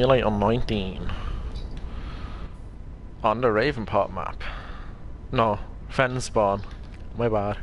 Simulator 19. On the Ravenport map. No, Felsbrunn. My bad.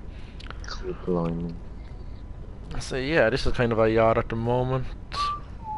So yeah, this is kind of a yard at the moment.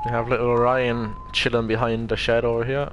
We have little Ryan chilling behind the shed over here.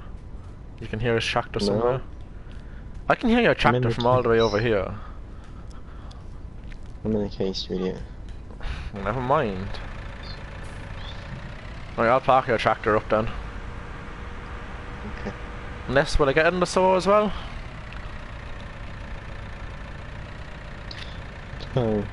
You can hear his tractor No. somewhere. I can hear your tractor from all the way over here. I'm in the case, you. Never mind. Alright, I'll park your tractor up then. Unless, will I get in the saw as well? Oh,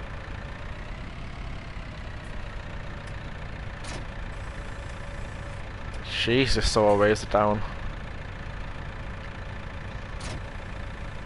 Jesus, saw weighs it down.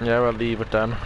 Yeah, we'll leave it then.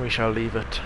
We shall leave it.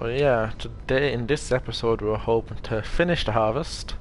So yeah, today in this episode we're hoping to finish the harvest.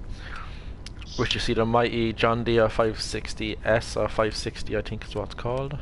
Which you see the mighty John Deere 560S or 560 I think is what it's called.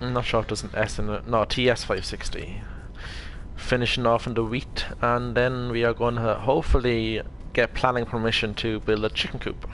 I'm not sure if there's an S in it. No, TS 560. Finishing off in the wheat and then we are going to hopefully get planning permission to build a chicken coop.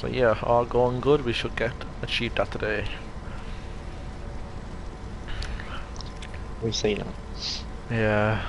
So yeah, all going good. We should get achieve that today. we see now. Yeah.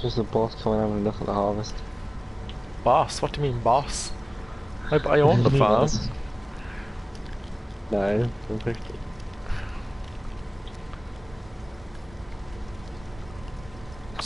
Just the boss coming having a look at the harvest. Boss? What do you mean, boss? I, I own the farm. No, I'm pretty.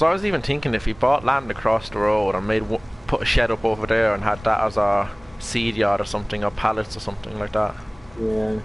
So I was even thinking if we bought land across the road and made w- put a shed up over there and had that as our seed yard or something, or pallets or something like that. Yeah.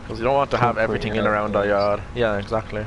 Because you don't want to have everything in around our yard. Yeah, exactly.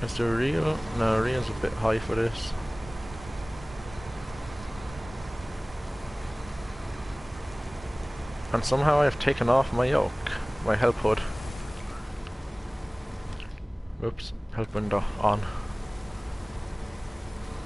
Is there real? No, real's a bit high for this. And somehow I've taken off my yoke, my help hood. Oops, help window on.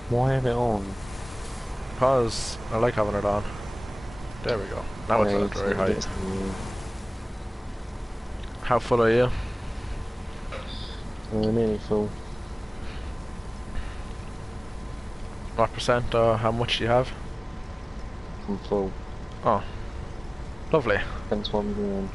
Why have it on? Because I like having it on. There we go. Now it's Yeah, at very high. it's- How full are you? Uh, nearly full. What percent or how much do you have? I'm full. Oh. Lovely. Hence why I'm going.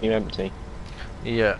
You empty? Yeah.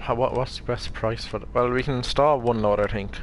How, what, what's the best price for it? Well, we can start one load, I think.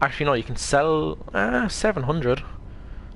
Actually, no, you can sell uh, 700.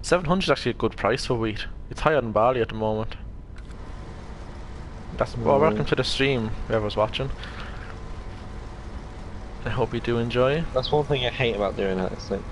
700 is actually a good price for wheat. It's higher than barley at the moment. That's well, Mm. welcome to the stream, whoever's watching. I hope you do enjoy. That's one thing I hate about doing that. It's like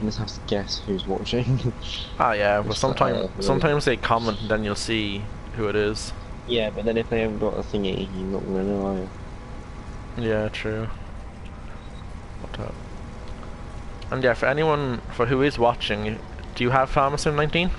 you just have to guess who's watching. Ah, yeah, It's, sometimes uh, sometimes they comment and then you'll see who it is. yeah, but then if they haven't got a thingy, you're not gonna know. Are you? Yeah, true. What up? And yeah, for anyone for who is watching, do you have Pharmasim 19?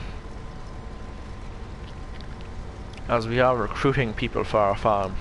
As we are recruiting people for our farm.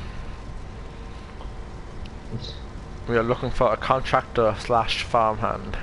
We are looking for a contractor slash farmhand.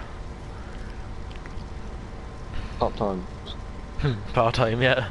Part time. Part time, yeah.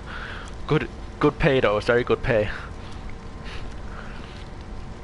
Good good pay though, it's very good pay.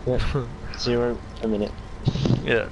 Yeah. Zero a minute. Yeah.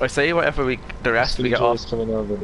I say whatever we the rest we get off coming over.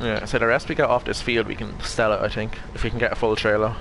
Yeah, so the rest we get off this field we can sell it I think, if we can get a full trailer.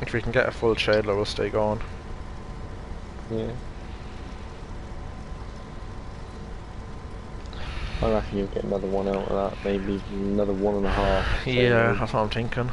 If we can get a full trailer we'll stay going. Yeah. I reckon you'll get another one out of that, maybe another one and a half. So Yeah, that's what I'm thinking.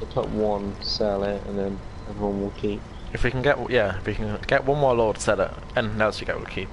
We'll put one, sell it, and then everyone will keep. If we can get yeah, if we can get one more lord, sell it, anything else we get we'll keep.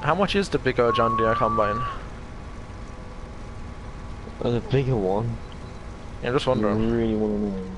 How much is the bigger John Deere combine? Oh, the bigger one. Yeah, I'm just wondering. I really want to know.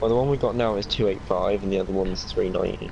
Well, the one we got now is 285 and the other one's 390.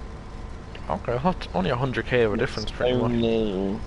Okay, hot. Only a hundred k of a difference, pretty much. Only,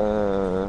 uh,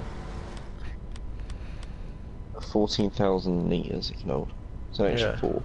14,000 litres it can hold. So extra Yeah. four.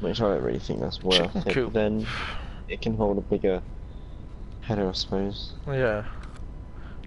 Which I don't really think that's worth Chicken it. coop. Then it can hold a bigger header, I suppose. Yeah.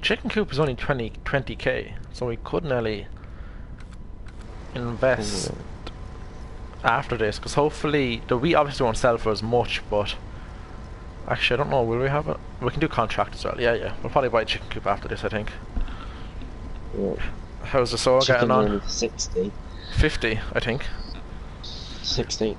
Chicken coop is only 20 20k, so we could nearly invest after this, because hopefully the we obviously won't sell for as much, but actually I don't know. Will we have it? We can do contract as well. Yeah, yeah. We'll probably buy a chicken coop after this. I think. Yeah. How's the soul Chicken getting on? 60. 50, I think. 60.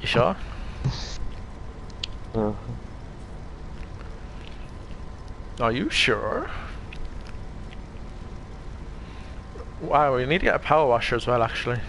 You sure? Uh, Are you sure? Wow, we need to get a power washer as well, actually.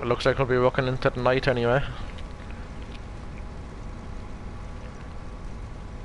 It looks like we'll be working into the night anyway.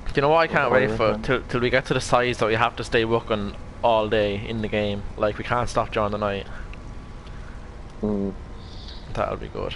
Do you know what I can't wait for? Till, till we get to the size that we have to stay working all day in the game. Like, we can't stop during the night. mm, That'll be good.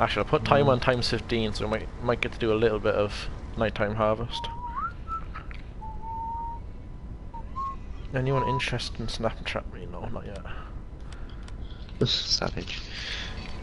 Actually, I'll put time Mm. on times 15, so we might, might get to do a little bit of nighttime harvest. Anyone interested in Snapchat me? No, not yet. Savage.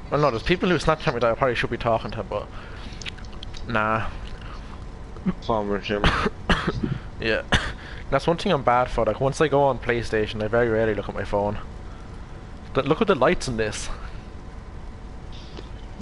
Well, no, there's people who Snapchat me that I probably should be talking to, but... Nah. Farmer Jim. yeah. That's one thing I'm bad for, like, once I go on PlayStation, I very rarely look at my phone. But look at the lights in this.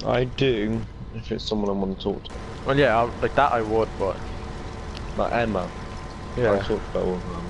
I do, if it's someone I want to talk to. Well, yeah, I'll, like that I would, but... Like Emma. I Yeah. talked about all of them.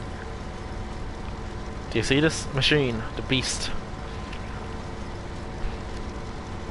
Do you see this machine? The beast.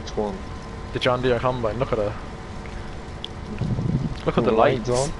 Which one? The John Deere Combine, look at it. Look at the The lights. lights on?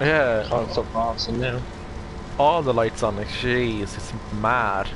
Yeah, Can't stop passing now. all the lights on like, Jeez, it's mad.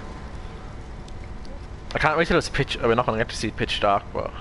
I can't wait till it's pitch. We're not gonna get to see pitch dark, but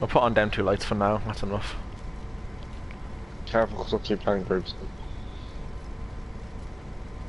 we'll put on down two lights for now. That's enough. Careful, because I'll keep playing groups.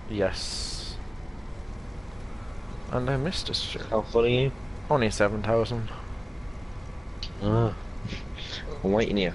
Yes. And I missed this shit. How funny are you? Only seven thousand. Ah. I'm waiting here.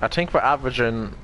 I think we're averaging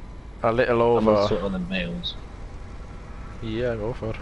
a little over. I'm sort on the males. Yeah, go for it.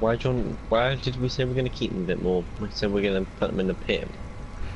Why, John? Why did we say we're gonna keep them a bit more? We said we're gonna put them in the pit.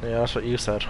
Yeah, that's what you said.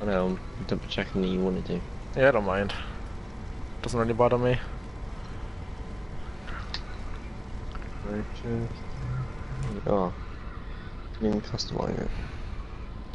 I know. I'm double checking that you wanted to. Yeah, I don't mind. Doesn't really bother me. Oh. You can customize it.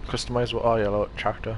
Customize with all yellow tractor.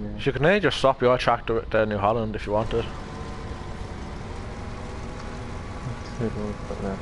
Yeah. You can just swap your tractor the New Holland if you wanted. Could work, but no.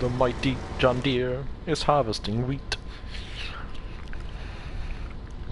The mighty John Deere is harvesting wheat.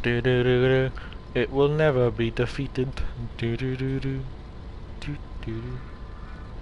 Do do do do. It will never be defeated. Do do do do.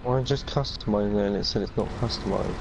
I just customized it and it said it's not customized.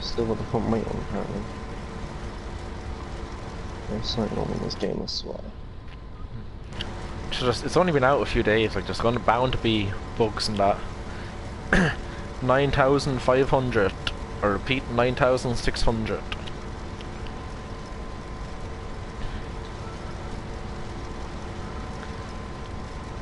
Still got the front weight on apparently. There's something wrong with this game, I swear. It's just it's only been out a few days. Like there's gonna bound to be bugs and that. Nine thousand five hundred. Or repeat nine thousand six hundred.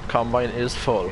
Combine is full.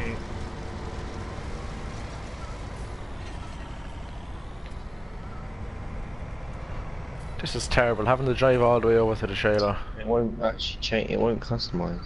This is terrible, having to drive all the way over to the trailer. It won't actually change, it won't customize.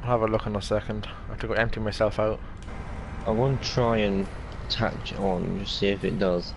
I'll have a look in a second. I have to go empty myself out. I want to try and attach it on just see if it does.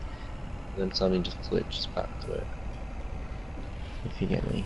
Then suddenly just glitches back to it. If you get me.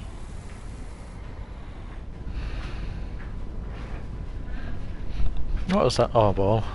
What was that? Oh, ball.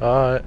Alright.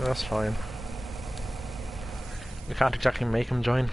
That's fine. We can't exactly make him join.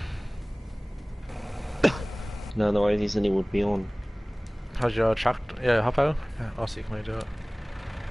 No, otherwise he said he would be on. How's your track? Yeah, hop out. Yeah, I'll see if I do it.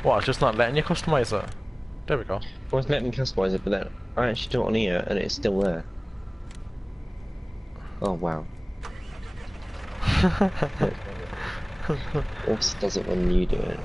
What, it's just not letting you customise it? There we go. Well, it's letting me customise it, but then I actually do it on here and it's still there. Oh wow. Also does it when you do it.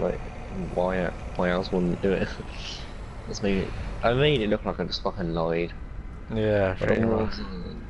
Like, why, why else wouldn't it do it? That's made it, I made it look like I just fucking lied. yeah, pretty much. wasn't.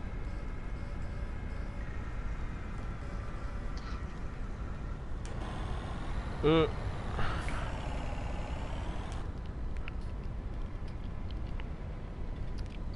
Uh.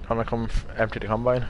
Gonna come f- empty the combine.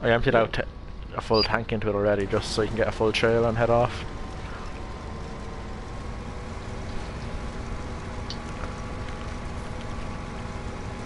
I emptied out t- a full tank into it already, just so you can get a full trail and head off.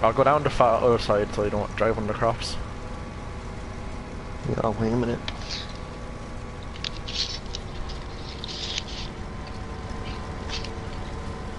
I'll go down the far other side so you don't drive on the crops. Oh, wait a minute.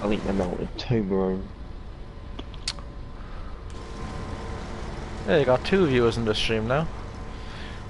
I'll eat them out with Toblerone. Yeah, you got two viewers in the stream now.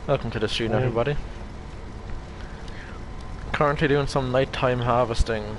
Welcome to the stream, Hi. everybody. Currently doing some nighttime harvesting.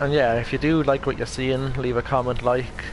And yeah, if you do like what you're seeing, leave a comment, like.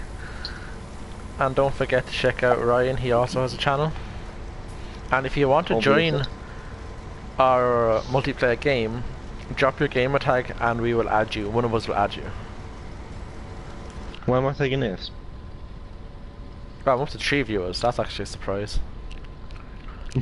And don't forget to check out Ryan, he also has a channel. And if you want to Oh, join our multiplayer game, drop your gamer tag and we will add you. One of us will add you. Why am I taking this? Well, I'm up to three viewers, that's actually a surprise.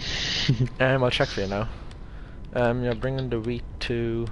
Um, I'll check for you now. Um, you're bringing the wheat to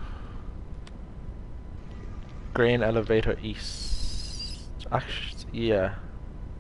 grain elevator east. Actually, yeah,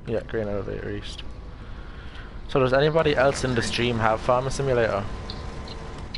yeah, grain elevator east. So does anybody else in the stream have Farmer Simulator?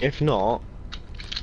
if not,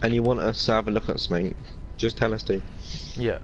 and you want us to have a look at something, just tell us to. Yeah.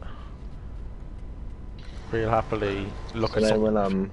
We'll happily look So at something. when um,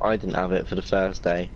I didn't have it for the first day,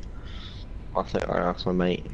I think I asked my mate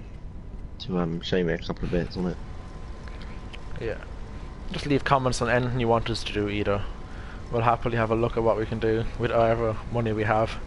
to um show me a couple of bits on it. Yeah. Just leave comments on anything you want us to do either. We'll happily have a look at what we can do with whatever money we have.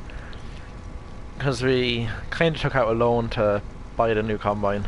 Because we kind of took out a loan to buy the new combine.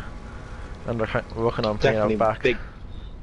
And we're, ki- working on paying Definitely it back. big,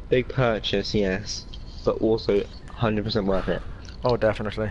big purchase, yes, but also 100% worth it. Oh, definitely.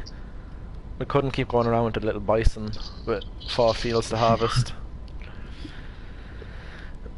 We couldn't keep going around with a little bison with four fields to harvest.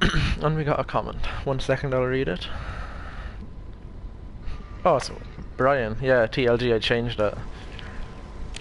and we got a comment. One second, I'll read it. Oh, so Brian. Yeah, TLG, I changed it.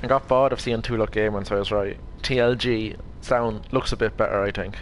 I got bored of seeing TwoLuck Gaming, so I was right. TLG sound looks a bit better, I think.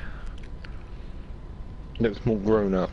Looks more grown up.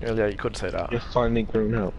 Yeah, yeah, you could say that. You're finally grown up.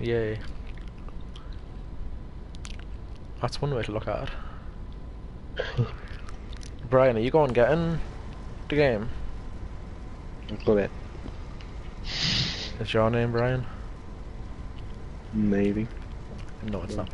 Yay. That's one way to look at it. Brian, are you going getting the game? I've got it. Is your name Brian? Maybe. No, it's not.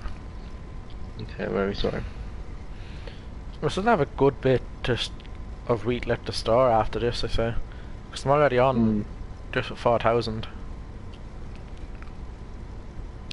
Okay, very sorry. We still have a good bit just of wheat left to store after this, I say. Because I'm already on Mm. just at 4,000.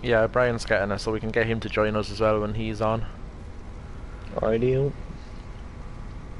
Yeah, Brian's getting us, so we can get him to join us as well when he's on. Ideal.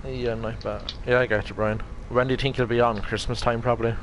Yeah, not bad. Yeah, I get you, Brian. When do you think you'll be on? Christmas time, probably?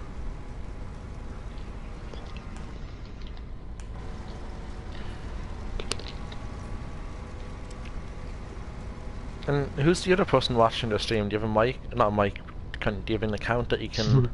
And who's the other person watching the stream? Do you have a mic? Not a mic. Can, do you have an account that you can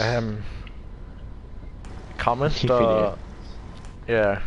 um, comment? Yeah.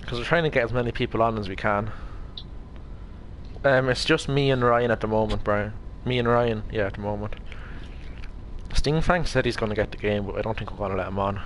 Because we're trying to get as many people on as we can. Um, it's just me and Ryan at the moment, Brian. Me and Ryan, yeah, at the moment. Stingfang said he's going to get the game, but I don't think we're going to let him on.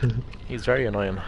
He's very annoying.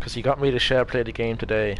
Because he got me to share play the game today,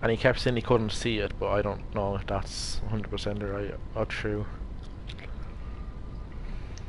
and he kept saying he couldn't see it, but I don't know if that's 100% right or true.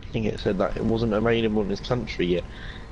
I think it said that it wasn't available in his country yet.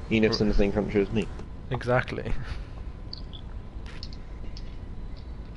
He lives mm. in the same country as me. Exactly.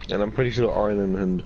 And I'm pretty sure Ireland and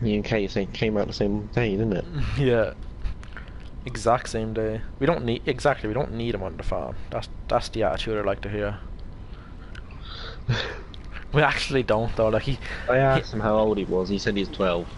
the UK say came out the same day, didn't it? yeah. Exact same day. We don't need exactly. We don't need him on the farm. That's that's the attitude I like to hear. We actually don't though. Like he, I asked him how old he was. He said he's 12.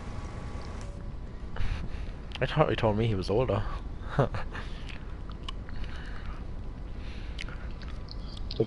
I thought he told me he was older. Don't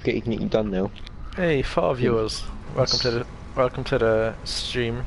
get anything done now. hey, four viewers. Welcome to the welcome to the stream.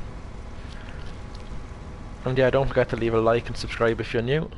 And yeah, don't forget to leave a like and subscribe if you're new.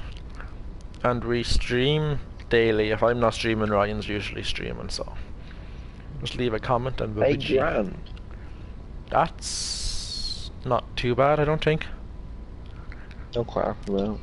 And we stream daily. If I'm not streaming, Ryan's usually streaming, so just leave a comment and we'll Eight be grand. That's not too bad, I don't think. I'm quite happy with that.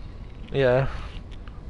Yeah,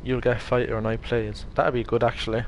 you'll get fighter and I plays. That'd be good actually.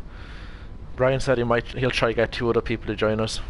Brian said he might he'll try to get two other people to join us.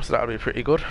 So that'll be pretty good.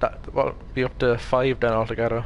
That well be up to five then altogether.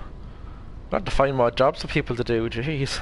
We'll have to find more jobs for people to do, jeez.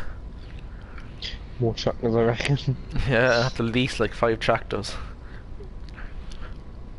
More tractors, I reckon. Yeah, at the least like five tractors.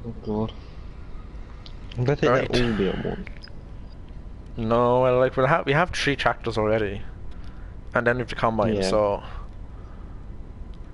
oh god. I don't think Right. they'll all be on one. No, well like we have we have three tractors already. And then we have to combine, Yeah. so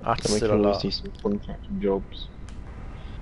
that's Then we still can a always lot. do some contracting jobs.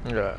Yeah.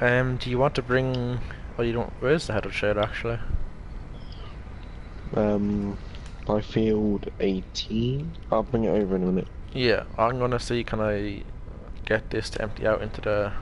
Um, do you want to bring? Oh, you don't. Where's the head of shade actually? Um, by field 18. I'll bring it over in a minute. Yeah, I'm gonna see. Can I get this to empty out into the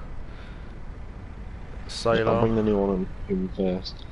I'll bring the new one in first.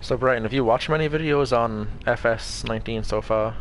So, Brighton, have you watched many videos on FS19 so far?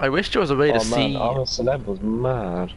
I wish there was a way to oh see. man, our celeb was mad.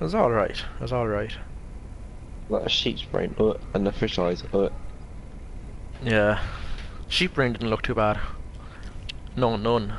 It was all right. It was all right. Like a sheep's brain, uh, and the fish eyes, uh. Yeah. Sheep brain didn't look too bad. No, none.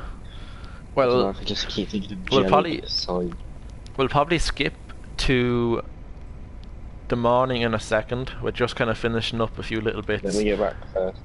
Well, I could just keep thinking we'll probably- side. we'll probably skip to the morning in a second. We're just kind of finishing up a few little bits. Let me get back first.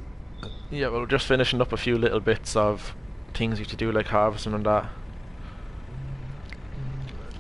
Yeah, we're just finishing up a few little bits of things you have to do, like harvesting and that.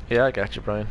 Yeah, I get you, Brian.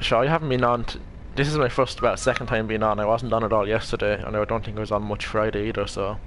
Sure, I haven't been on. T- this is my first, about second time being on. I wasn't on at all yesterday, and I don't think I was on much Friday either. So,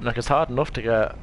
like, it's hard enough to get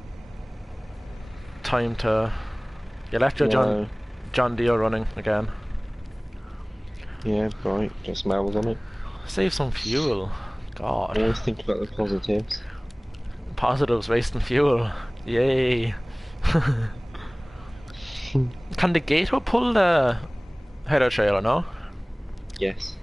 time to. You left your No. John John Deere running again. Yeah, right. Just marbles on it. Save some fuel. God. I Always think about the positives. Positives, wasting fuel. Yay. Can the gator pull the header trailer, no? yes.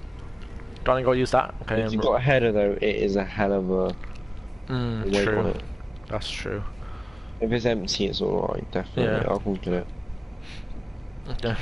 Do you want to go use that? Okay. if you've got a header though, it is a hell of a mm, weight on true. it. That's true. If it's empty, it's alright, definitely. Yeah. I'll come get it. Okay.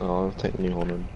Oh, I'll take the new Holland.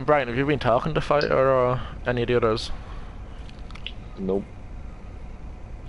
Brian, have you been talking to Fighter or any of the others? Nope.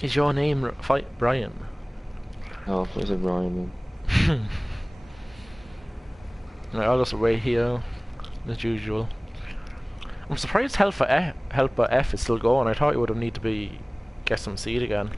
Is your name Fight Brian? Oh, I thought it was a Ryan Hmm. Right, I'll just wait here, as usual. I'm surprised Helper F, Helper F is still going. I thought it would have need to be get some seed again.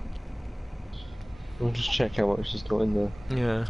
We'll just check how much she's got in there. Yeah.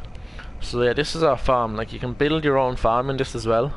So yeah, this is our farm. Like you can build your own farm in this as well.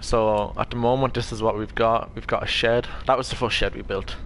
So at the moment, this is what we've got. We've got a shed. That was the first shed we built,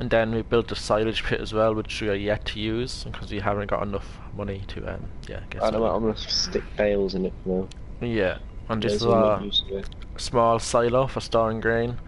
and then we built a silage pit as well, which we are yet to use because we haven't got enough money to um yeah get. I know what, I'm gonna stick bales in it now. Yeah, and this is will make our use of it. small silo for storing grain.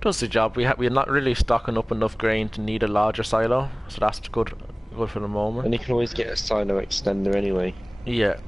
Does the job. We ha- we're not really stocking up enough grain to need a larger silo, so that's good. Good for the moment. And you can always get a silo extender anyway, Yeah,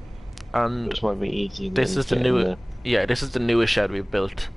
and which might be easy. This is the new, yeah. This is the newest shed we've built,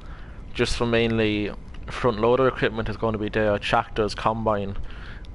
just for mainly front loader equipment is going to be there, tractors, combine,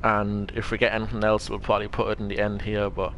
and if we get anything else, we'll probably put it in the end here. But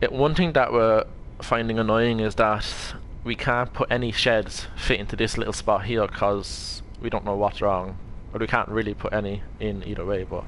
it, one thing that we're finding annoying is that we can't put any sheds fit into this little spot here because we don't know what's wrong, But we can't really put any in either way. But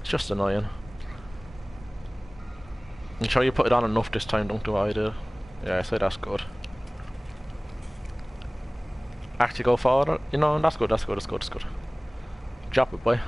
it's just annoying. I'm sure you put it on enough this time, don't do what I did. Yeah, I say that's good. Actually go forward, you know, that's good, that's good, that's good, that's good. Drop it, boy.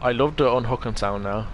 I love the unhooking sound now.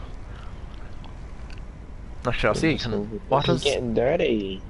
Actually, I'll see. Can, what is? getting dirty?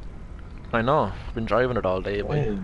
I know. I've been driving it all day, boy.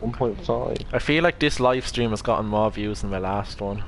One point five. I feel like this live stream has gotten more views than my last one.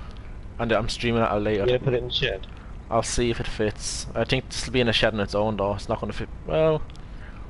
and I'm streaming it out later. Yeah, put it in shed. I'll see if it fits. I think this will be in a shed on its own though. It's not going to fit. Well,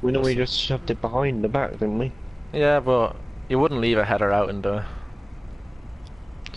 We know we just shoved it behind the back, didn't we? yeah, but you wouldn't leave a header out in the.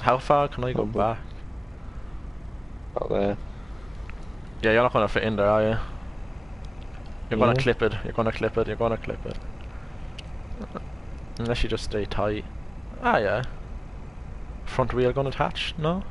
How far can I go Probably. back? Out there. Yeah, you're not going to fit in there, are you? You're Yeah. to clip it. You're going to clip it. You're going to clip it. Unless you just stay tight. Ah, yeah. Front wheel going to attach? No.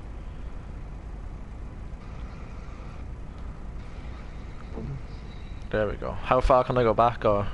There we go. How far can I go back, or?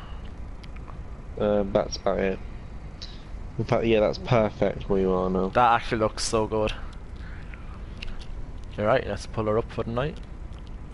Uh, that's about it. In fact, yeah, that's perfect where you are now. That actually looks so good. Alright, let's pull her up for the night.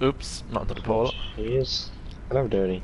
Oops, not into the pole. Cheers. Hello, Dirty.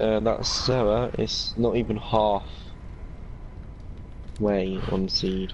Uh, that Sarah is not even half way on seed.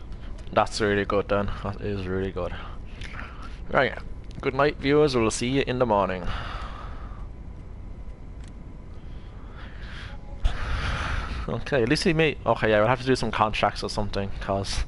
That's really good then. That is really good. Right. Good night, viewers. We'll see you in the morning. Okay, at least we made. Okay, yeah, we'll have to do some contracts or something, cause,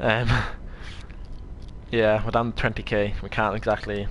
um, yeah, we're down to 20k. We can't exactly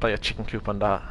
buy a chicken coop on that.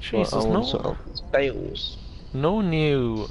Jesus, no, sort of bales. no new,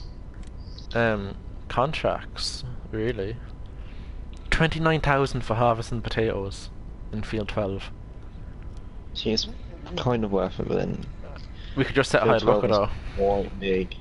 um, contracts really. Twenty-nine thousand for harvesting potatoes in field twelve. See, it's kind of worth it, but then We could just set a high look 12 at all. quite big.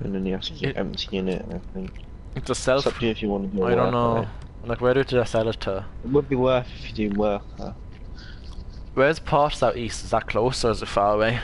And then you have to keep It- emptying it, I think. It's a It's self. up to you if you want to do I don't know. Like, where did I sell it to? It would be worth if you do work there. Where's Port South East? Is that close or is it far away?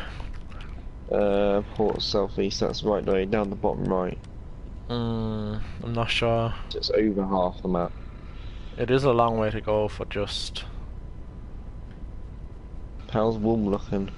Uh, Port Southeast, that's right way down the bottom right. Mm, I'm not sure. It's over half the map. It is a long way to go for just. How's Wool looking?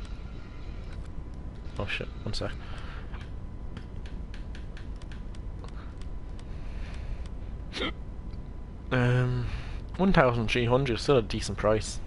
Oh shit! One sec. Um, one thousand three hundred. Still a decent price.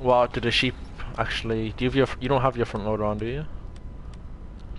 What did the sheep actually? Do you have your? You don't have your front loader on, do you?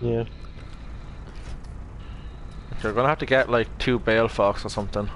Yeah. You're gonna have to get like two bale forks or something,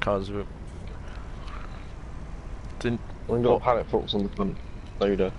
cause we didn't. We've got Well- pallet forks on the front loader.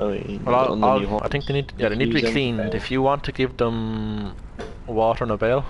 Oh, yeah, Well, I'll, on the new I'll, I think they need. Yeah, they need to be cleaned. If you want to give them water in a bale,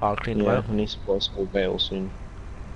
I'll clean Yeah, out. I need to buy a small bale soon.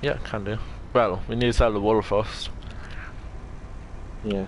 Yeah, can do. Well, we need to sell the wool first. Yeah.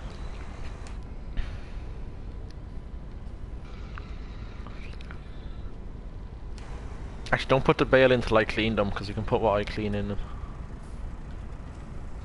Actually, don't put the bale in till I clean them, because you can put what I clean in them.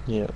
Yeah.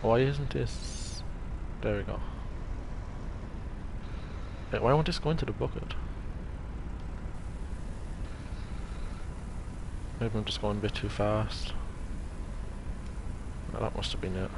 Why isn't this? There we go. Why won't this go into the bucket? Maybe I'm just going a bit too fast. Well, that must have been it.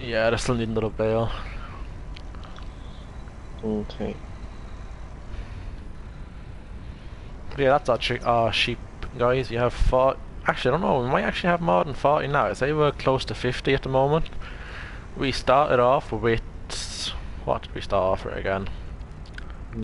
Yeah, I still need another bale. Okay. Yeah, that's our, our sheep, guys. You have four. Actually, I don't know. We might actually have more than 40 now. Say we're close to 50 at the moment. We started off with. What did we start off with again?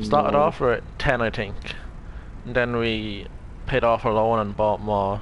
Started No. off with 10, I think. And then we paid off our loan and bought more.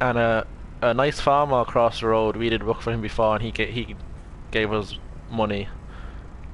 And a, a nice farmer across the road, we did work for him before, and he ga- he gave us money.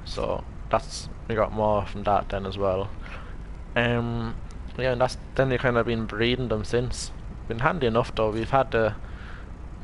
So that's we got more from that then as well. Um, yeah, and that's then they kind of been breeding them since. Been handy enough though. We've had the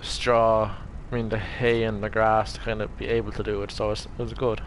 straw, I mean the hay and the grass to kind of be able to do it, so it's, it was good.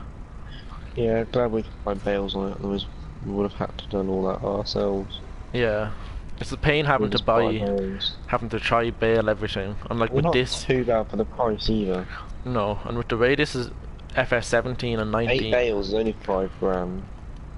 Yeah, glad we could find bales on it, otherwise we would have had to done all that ourselves. Yeah, it's a pain having to buy buy, having to try bale everything. And like Well, with not this, too bad for the price either. no, and with the way this is FS 17 and Eight 19. bales is only five grand.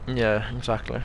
Yeah, exactly.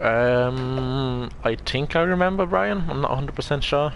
Um, I think I remember Brian. I'm not 100% sure.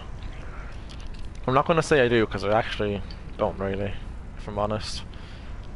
I'm not going to say I do because I actually don't really, if I'm honest.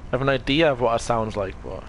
I have an idea of what it sounds like, but.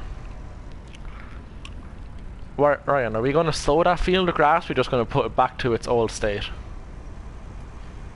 Ri- Ryan, are we going to sow that field of grass? We're just going to put it back to its old state.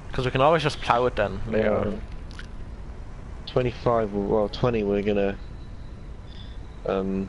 Because we can always just plow it then later. Yeah. 25, well 20 we're gonna um,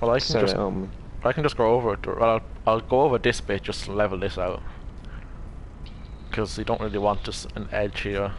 Well, I can set just it on. I can just go over it. Well, I'll, I'll go over this bit just to level this out. Because you don't really want just an edge here.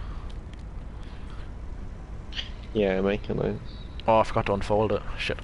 Yeah, make a note. Oh, I forgot to unfold it. Shit.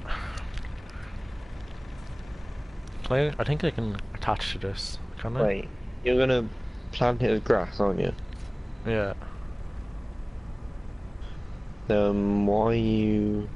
I? I think I can attach to this. Can I? Wait, you're gonna plant it as grass, aren't you? Yeah. Um, why you...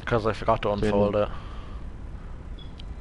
Because I forgot to unfold it.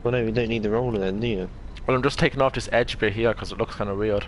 Well no, you don't need the roller then, do you? Well, I'm just taking off this edge bit here because it looks kind of weird.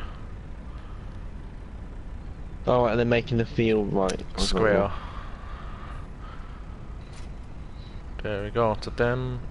Oh, and then making the field right. I was like, Square. There we go. So then...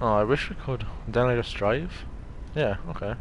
Oh, I wish we could. Then I just drive? Yeah, okay.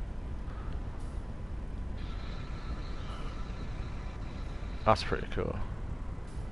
That's pretty cool.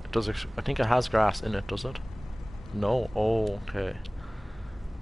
It does. Ex I think it has grass in it. Does it? No. Oh, okay.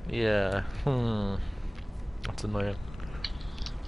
Yeah. Hmm. That's annoying.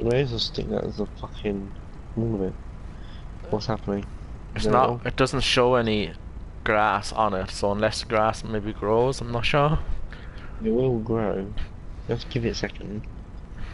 May as well stick that as a fucking wall. What's happening? It's No. not. It doesn't show any grass on it. So unless grass maybe grows, I'm not sure. It will grow. To give it a second.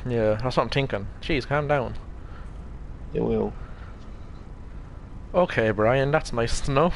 Yeah, that's what I'm thinking. Jeez, calm down. It will. Okay, Brian, that's nice to know.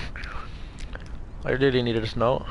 I really needed to know.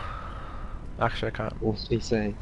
Actually, I can't. What's he say?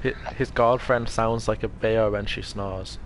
His, girlfriend sounds like a bear when she snores.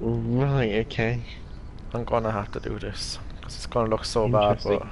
Right, okay. I'm gonna have to do this. Because it's gonna look so bad, but...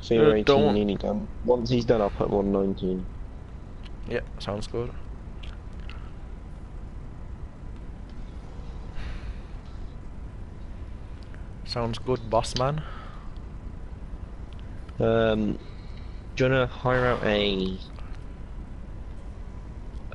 So you're Uh, 18 don't- nearly done. Once he's done, I'll put 119. Yeah, sounds good. Sounds good, boss man. Um, do you wanna hire out a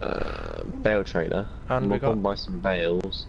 uh, bale trailer? And we'll we go and buy some bales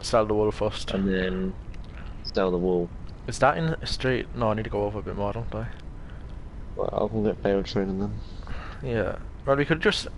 Sell the wool first. and then sell the wool. Is that in the street? No, I need to go over a bit more, don't I? Well, I'll go get bale trailer then. Yeah. Well, we could just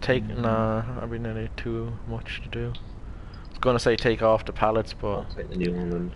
take. Nah, that'd be nearly too much to do. I was gonna say take off the pallets, but I'll take the new one and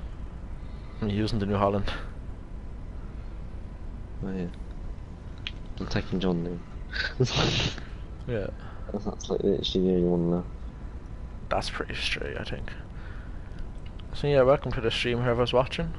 I'm using the New Holland. Oh yeah. I'm taking John now. Yeah. That's like literally the only one now. That's pretty straight, I think. So yeah, welcome to the stream, whoever's watching.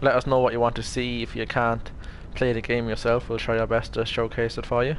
Let us know what you want to see. If you can't play the game yourself, we'll try our best to showcase it for you.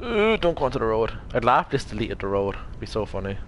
Uh, don't go onto the road. I'd laugh if this deleted the road. It'd be so funny.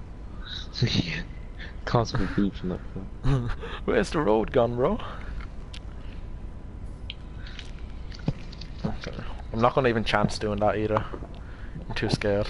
Cars will beep from that. Where's the road gone, bro? I'm not gonna even chance doing that either. I'm too scared.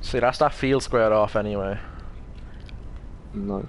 See, that's that field squared off anyway. No.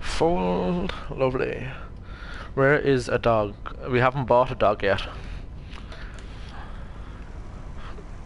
Fold, lovely. Where is a dog? We haven't bought a dog yet.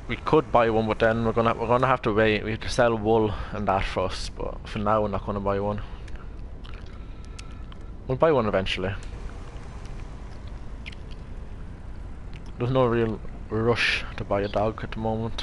We could buy one, but then we're gonna we're gonna have to wait. We have to sell wool and that first. But for now, we're not gonna buy one. We'll buy one eventually. There's no real rush to buy a dog at the moment.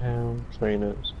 Um, trainers.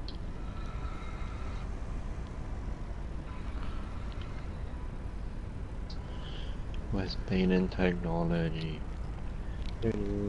Where's pain and technology?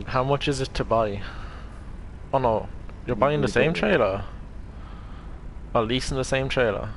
How much is it to buy? Oh no, you're buying the same know. trailer? Or leasing the same trailer?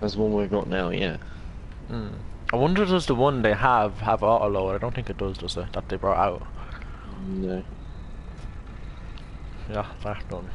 That's the one we've got now, yeah. Hmm. I wonder does the one they have have auto load? I don't think it does, does it? That they brought out. No. Yeah, that done.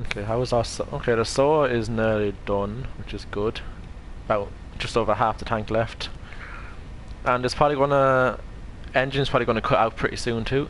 Okay, how is our so okay? The saw is nearly done, which is good. About just over half the tank left, and it's probably gonna engine's probably gonna cut out pretty soon too.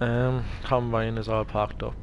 Um, combine is all parked up.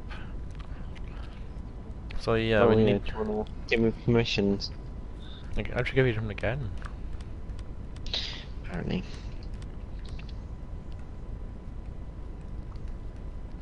So yeah, oh, we yeah, need. wanna give me permissions? Like, I should give you them again. Apparently.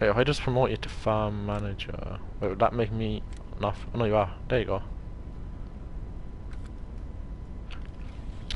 Wait, if I just promote you to farm manager, wait, would that make me not? Oh, no, you are. There you go.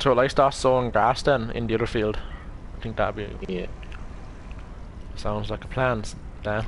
So I start sowing grass then in the other field? I think that'd be Yeah. sounds like a plan, Dan.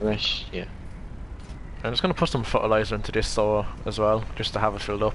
Unless, yeah. I'm just gonna put some fertilizer into this soil as well, just to have it filled up.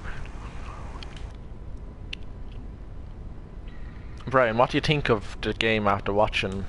Brian, what do you think of the game after watching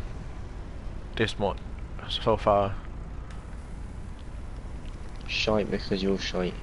this much so far? Shite because you're shite.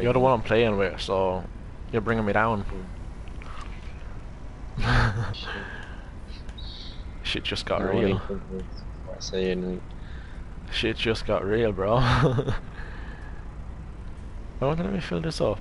You're the one I'm playing with, so you're bringing me down. Shit just got No, real. think saying Shit just got real, bro. I want to let me fill this up.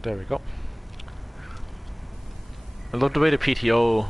There we go. I love the way the PTO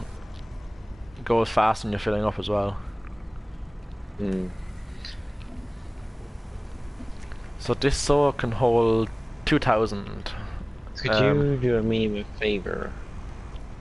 goes fast when you're filling up as well. Hmm. So this saw can hold 2000. Could Um, you do me a favour?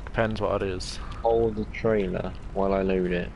Depends what it is. Hold the trailer while I load it.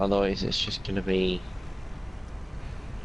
Otherwise, it's just gonna be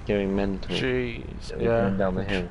going mental. Jeez, It'll yeah. down the hill.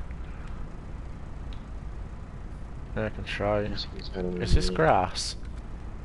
Yeah, I can try. It's- it's gonna be Is this grass?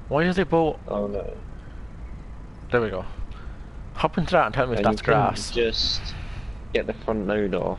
Why is it both? Oh no. There we go. Hop into that and tell me if that's grass. Just get the front loader.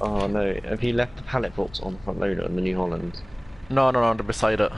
Oh no, have you left the pallet box on the front loader in the New Holland? No, no, no, they're beside it.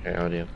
Okay, idea.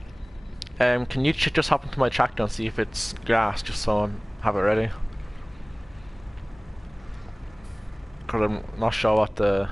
Um, can you ch- just hop into my tractor and see if it's grass, just so I have it ready? Because I'm not sure what the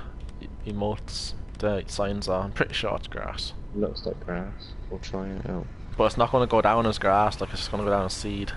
emotes, the signs are. I'm pretty sure it's grass. Looks like grass. We'll try it out. But it's not going to go down as grass, like it's just going to go down as seed.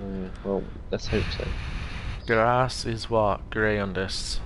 Uh, well, let's hope so. Grass is what? Grey on this.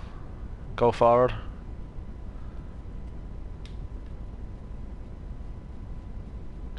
Go forward.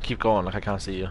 Keep going, like I can't see you.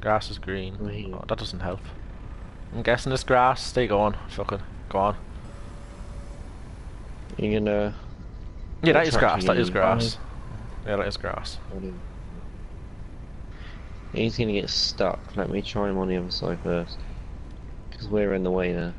Grass is green. Oh, that doesn't help. I'm guessing this grass. Stay going. Fucking go on. You're gonna. Yeah, that is What is track grass. you That is grass. Yeah, that is grass. He's gonna get stuck. Let me try him on the other side first. Because we're in the way there.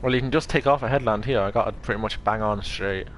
Well, you can just take off a headland here. I got it pretty much bang on straight.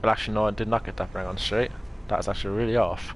But actually, no, I did not get that bang on straight. That is actually really off.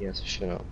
Yeah, so shut up.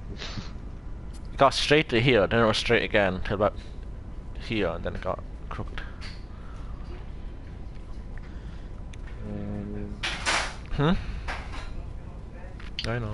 It got straight to here, then it was straight again till about here, and then it got crooked. um, Hmm? I know.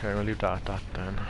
Okay, we'll leave that at that then.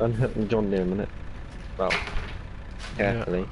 unhook John Deere a minute. Well, Yeah. carefully.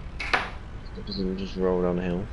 It doesn't just roll down the hill.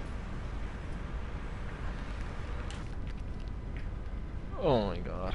Oh my god.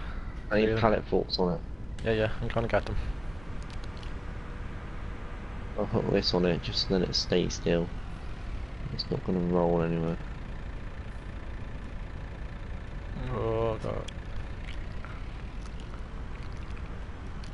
I need Yeah. pallet forks on it. Yeah, yeah, I'm gonna get them. I'll put this on it just so then it stays still. It's not gonna roll anywhere. Oh god.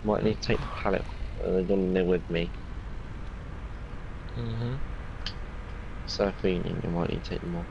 Might need to take the pallet. Uh, they're gonna there with me. Mm-hmm. Start cleaning, you might need to take them off.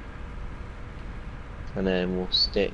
And then we'll stick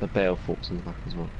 the bale forks in the back as well.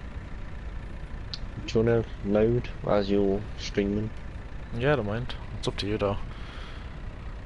Do you wanna load as you're streaming? Yeah, I don't mind. It's up to you though.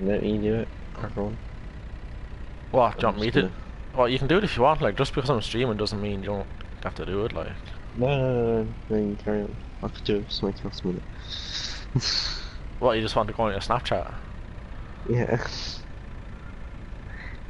Let me do it, crack on. What, do you want I'm me just to? gonna- Well, you can do it if you want, like, just because I'm streaming doesn't mean you don't have to do it, like. No, no, no, no, you carry on. I could do it something else a minute. What, you just want to go on your Snapchat? yeah.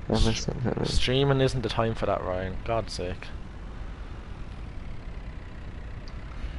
That. Streaming isn't the time for that, Ryan. God's sake.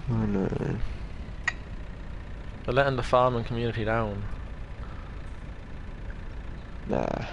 Oh no. They're letting the farming community down. Nah.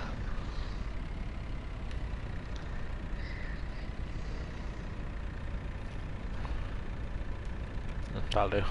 That'll do.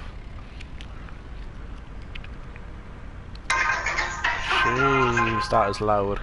Jeez, that is loud.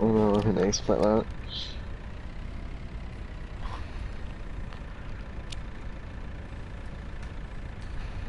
Oh no, I didn't expect that.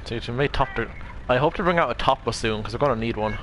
So you may top the. I hope to bring out a topper soon because we're gonna need one.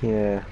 Yeah.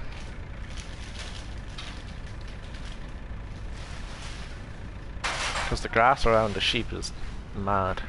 Because the grass around the sheep is mad.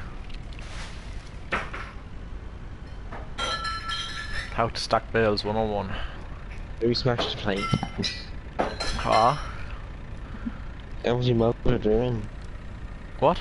How to stack bales 101. Who smashed the plate? Ah? How was your mother doing? What?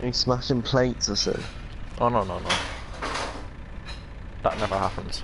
Who smashing plates or so? Oh no no no. That never happens.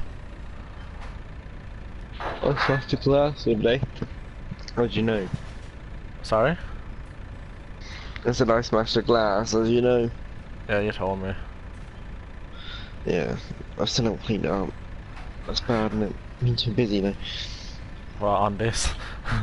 I smashed a glass one day. How'd you know? Sorry? I said I smashed a glass, as you know. Yeah, you told me. Yeah, I still haven't cleaned it up. That's bad, isn't it? Been too busy though. Well, on this.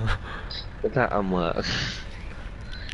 but that and work.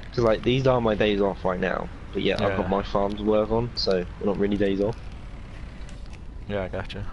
Because like, these are my days off right now. But yeah, I've got my farm to work on, so they're not really days off. yeah, I got you.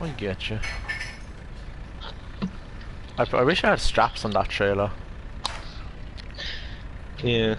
I get you. I, I wish I had straps on that trailer. Yeah.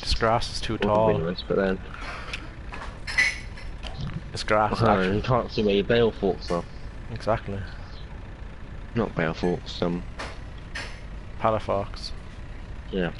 This grass is too Would've been tall. nice, but then, This grass oh, actually. you can't see where your bale forks are. Exactly. Not bale forks, um, pallet forks. yeah.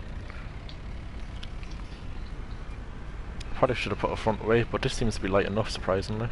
Probably should have put a front weight, but this seems to be light enough, surprisingly.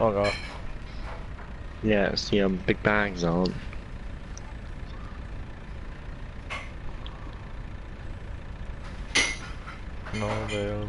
Oh god. Yeah, it's the um, big bags aren't.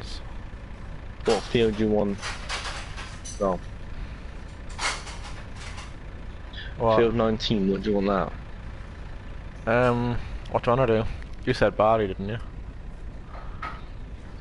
No bales. What field you want? Oh, What? field 19, what do you want that? Um, what do you wanna do? You said Bali, didn't you?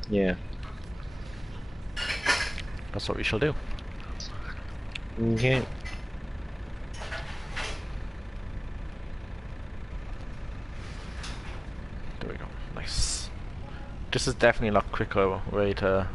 Yeah. That's what we shall do. Okay. There we go. Nice. This is definitely a lot quicker way uh, to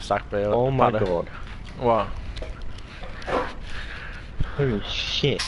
stack bale. Oh my god. What? Holy shit.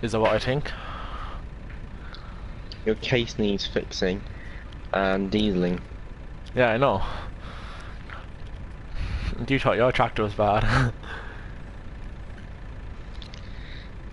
Is that what I think? Your case needs fixing and dieseling. Yeah, I know. You thought your tractor was bad.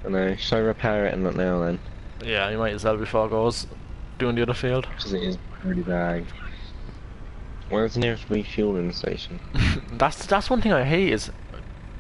I know. Should I repair it and not now then? yeah, you might as well before it goes doing the other field. Because it is pretty bad. Where's the nearest refueling station? that's that's one thing I hate is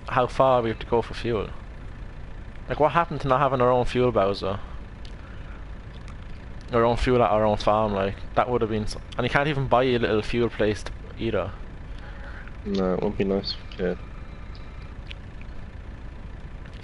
how far we have to go for fuel. Like what happened to not having our own fuel Bowser? Our own fuel at our own farm, like that would have been. s and you can't even buy a little fuel place either. No, it would be nice could.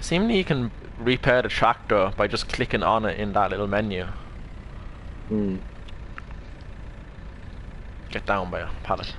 Seemingly you can repair the tractor by just clicking on it in that little menu. Hmm. Get down by a pallet.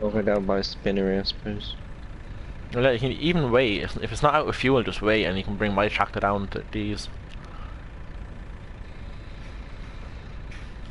I'll go down by a spinnery, I suppose. Like, You can even wait if, if it's not out of fuel, just wait, and you can bring my tractor down to these.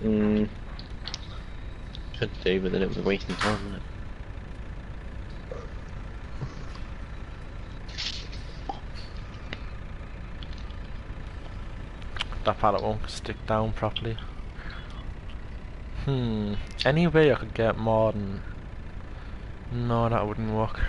Hmm. Could do, but then it would be wasting time, wouldn't it? That pallet won't stick down properly. Hmm. Any way I could get more than... No, that wouldn't work.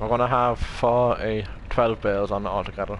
We're gonna have four a 12 bales on altogether.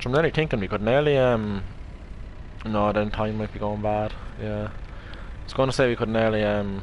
So I'm nearly thinking we could nearly um no then time might be going bad, yeah. I was gonna say we could nearly um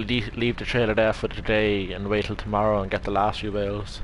leave, leave the trailer there for today and wait till tomorrow and get the last few bales.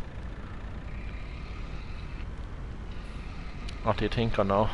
What do you think or no?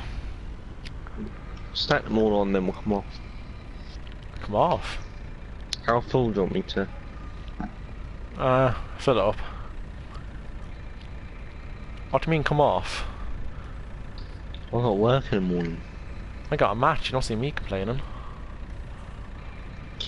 Stack them all on, then we'll come off. Come off. How full do you want me to? Uh, fill it up. What do you mean come off? I've got work in the morning. I got a match, you don't see me complaining.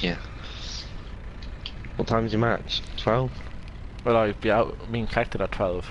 Yeah. What time's your match? 12? Well, I'd be out being collected at 12.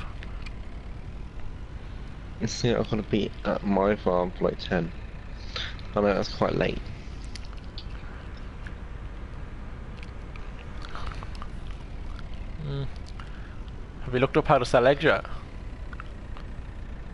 You see, I'm gonna be at my farm for like 10. I know that's quite late. Mm. Have you looked up how to sell eggs yet?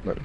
No.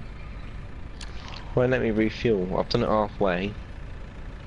Won't let me refuel. I've done it halfway.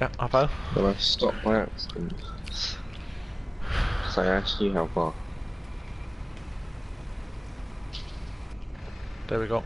Yeah, out. But I stopped by accident. I asked you how far. There we go.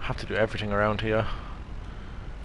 Have to do everything around here.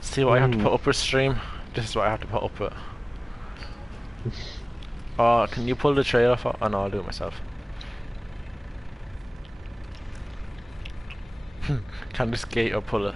See what I have to Mm. put up with stream? This is what I have to put up with. Oh, can you pull the trailer for? Oh no, I'll do it myself. can this gator pull it?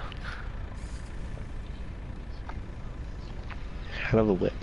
Hell of a whip.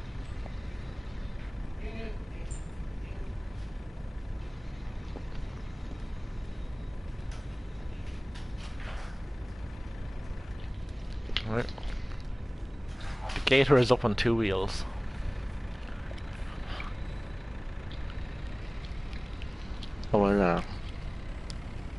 Right. The gator is up on two wheels. I won't ask.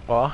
What?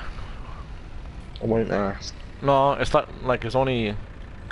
I won't ask. No, it's not like it's only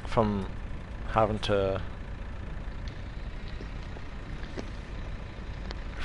from having to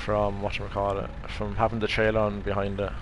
from what call it from having the trailer on behind it.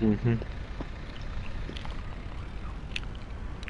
Mm-hmm.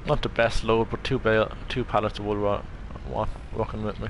Not the best load, but two two pallets of wool wa wa walking with me.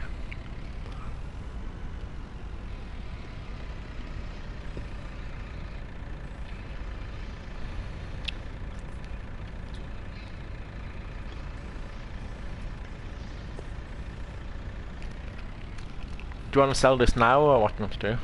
Do you want to sell this now, or what do you want to do?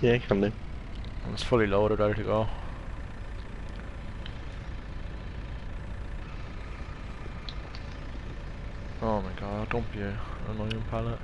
Yeah, you can do. It's fully loaded, ready to go. Oh my god, don't be an annoying pallet.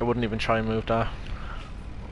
I wouldn't even try and move that.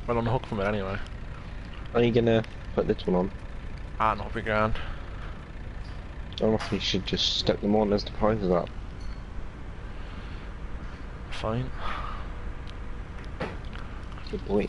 Well, unhook from it anyway. Are you gonna put this one on? Ah, not be grand. I don't know if you should just step them on as the prices up. Fine. Good boy.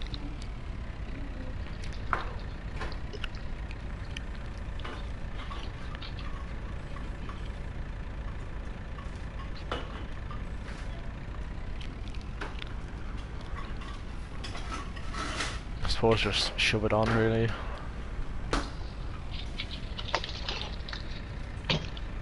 I suppose just shove it on really.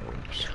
Oops.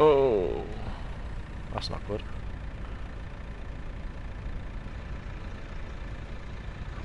Oh, that's not good.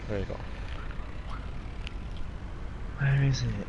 There you go. Where is it?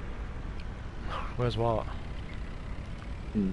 Where's what? Hmm.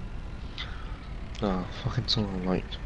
Oh, fucking solar light.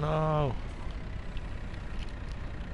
No.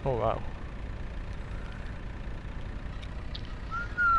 Oh wow.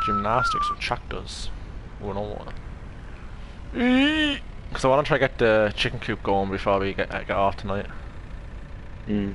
Gymnastics with tractors. 101. Because I want to try to get the chicken coop going before we get, get off tonight. Hmm.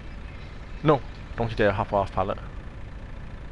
No, don't you dare hop off pallet.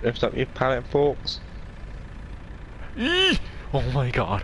Lift up your pallet forks. Eee! Oh my god.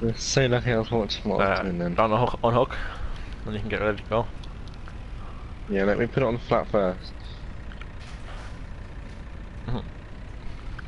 We're so lucky I was watching what I was Uh, doing then. unhook, unhook, and you can get ready to go. Yeah, let me put it on the flat first. Mhm.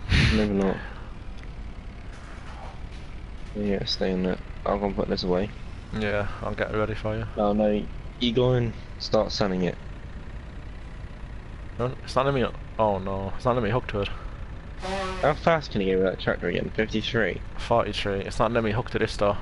Maybe not. Yeah, stay in it. I'm gonna put this away. Yeah, I'll get it ready for you. Oh no, you go and start sending it. No, it's not letting me. Oh no, it's not letting me hook to it. How fast can you go with that tractor again? 53? 43. It's not letting me hook to this though.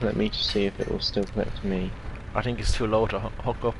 Let me just see if it will still connect to me. I think it's too low to hook up.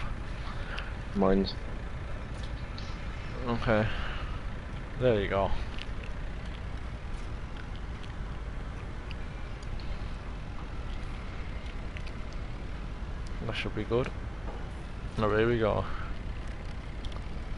Mine's Okay. There you go. Should be good. Oh, no, there we go.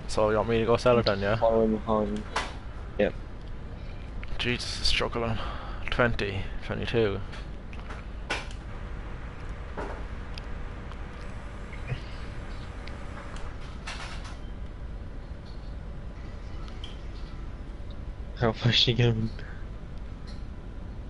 So you want me to go sell it then, yeah? following behind. Yep. Jesus, struggling. 20, 22. How fast you going?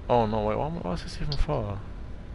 Oh no, wait, what, what was this even for?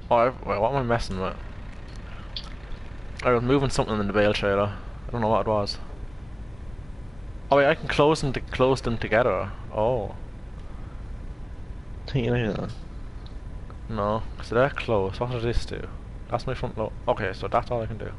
Oh, I, wait, what am I messing with? I was moving something in the bale trailer. I don't know what it was. Oh wait, I can close them to close them together. Oh. Don't you know that? No, so they're closed. What does this do? That's my front load. Okay, so that's all I can do.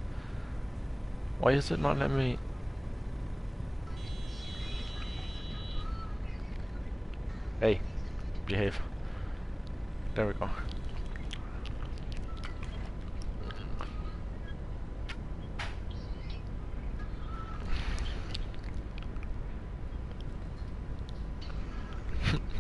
Why is it not letting me... Hey, behave. There we go.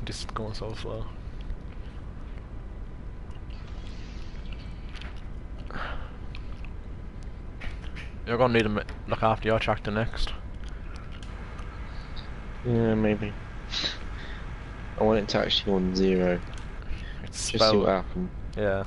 this is going so slow. You're gonna need to look after your tractor next. Yeah, maybe. I want it to actually go on zero. It's Just see what about- happens. Yeah.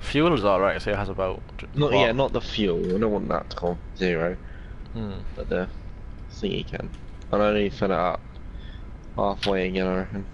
Fuel is alright, so it has about. Not what? yeah, not the fuel. I don't want that to go zero, Hmm. but the thingy can. And I only fill it up halfway again. I reckon.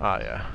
Ah, yeah.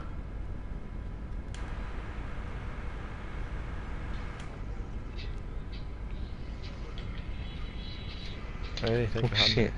Take Oh shit!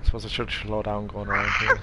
I suppose I should slow down going around here.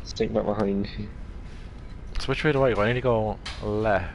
Stick back behind you. so which way do I go? I need to go left.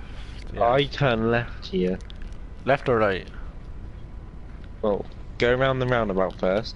Yeah. I turn left here. Left or right? Well, go around the roundabout first.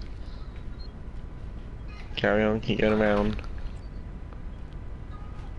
Carry on, keep going around.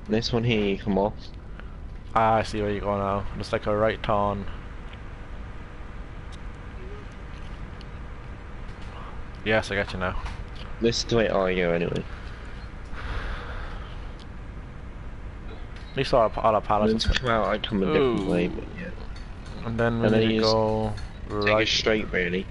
This one here, you come off. Ah, I see where you go now. It's like a right turn. Yes, I got you now. This is the way I go anyway. At least all our, all our And then pallets. to come out, I come a different Ooh. way, but yeah. And then we And then you just go Take right. it straight, really.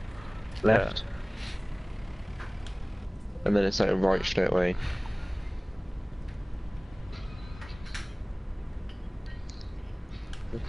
Left. And then it's like a right straight away.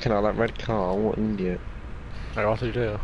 Can I that red car? What? Like, what do you do?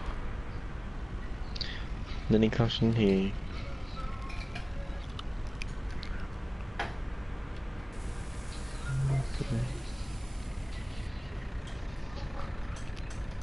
Then he crashed in here.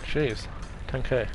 Jeez, 10k.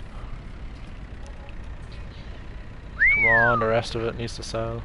The rest of it needs to sell.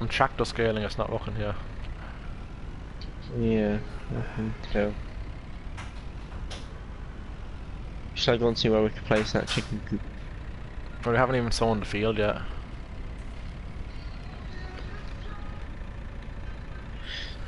I'm tractor scaling, it's not looking here. Yeah, I can tell. Should I go and see where we can place that chicken coop? But we haven't even sown the field yet.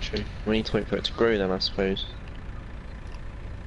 True. We need to wait for it to grow then, I suppose.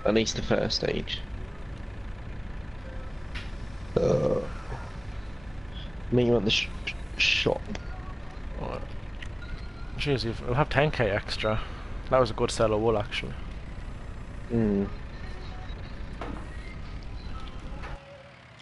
At least the first stage. Uh, meet you at the sh shop. Alright. Jeez, you've, we'll have 10k extra. That was a good sell of wool actually. Hmm.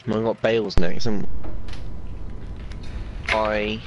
I've got bales next, and I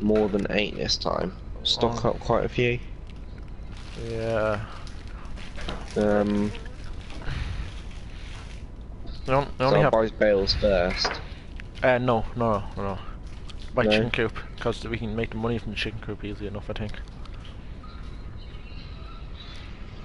more than eight this time. Stock Oh. up quite a few. Yeah. Um, We so only I'll have... buy bales first. Uh, no, no, no. Buy No? chicken coop, because we can make the money from the chicken coop easy enough, I think.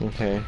Okay.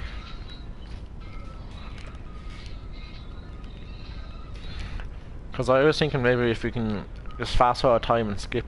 Because I was thinking maybe if we can just fast forward time and skip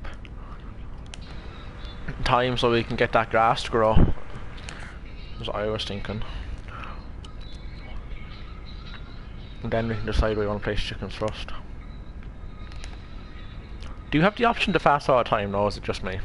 time so we can get that grass to grow. That's what I was thinking. And then we can decide where we want to place chickens first. Do you have the option to fast forward time now, or is it just me?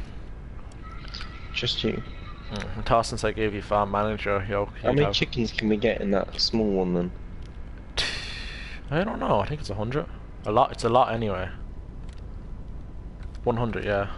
Just you. Mm. And Toss, since I gave you farm manager, yo, How many have- chickens can we get in that small one then? I don't know. I think it's a hundred. A lot. It's a lot anyway. One hundred, yeah.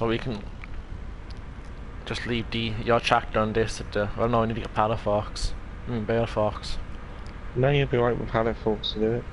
So we can just leave the your tractor on this at the well no I need to get pallet forks. I mean bale forks. No you'd be right with pallet forks to do it.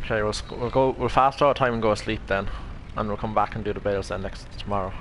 Okay, we'll, we'll go we'll fast our time and go to sleep then, and we'll come back and do the bales then next tomorrow.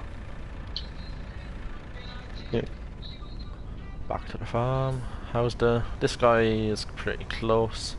Back to the farm. How's the? This guy is pretty close.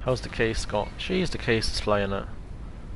How's the case going? Jeez, the case is flying it.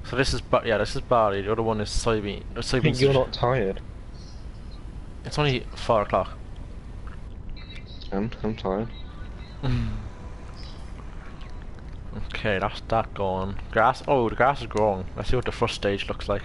So this is, ba- yeah, this is barley. The other one is soybean. Uh, soybean. you're not tired. It's only four o'clock. I'm, I'm tired. Okay, that's that going. Grass. Oh, the grass is growing. Let's see what the first stage looks like.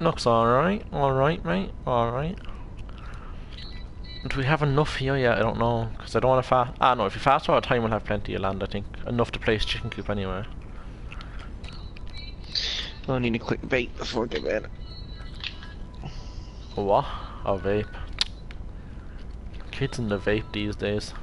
Looks alright. Alright, mate. Alright. Do we have enough here yet? I don't know. Because I don't want to fast. Ah, no. If you fast forward time, we'll have plenty of land, I think. Enough to place chicken coop anyway. I need a quick vape before I get bed. What? A vape. Kids in the vape these days.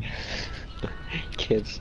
Kids.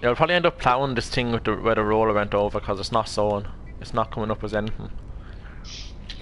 Yeah, we'll probably end up plowing this thing with the, where the roller went over because it's not sewing. It's not coming up as anything.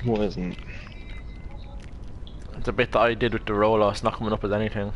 What isn't? The bit that I did with the roller, it's not coming up as anything.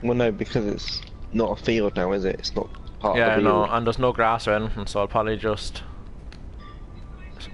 Well, no, because it's not a field now, is it? It's not part yeah, of the no, and there's no grass or anything, so I'll probably just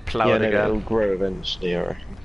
plow yeah, it no, it'll grow eventually, I reckon.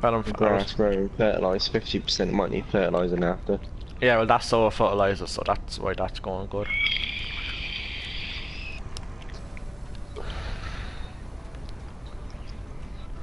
Well, I'm- The I was- grass grow, fertilise, 50% might need fertilising after. yeah, well, that's solar fertilizer, so that's why that's going good.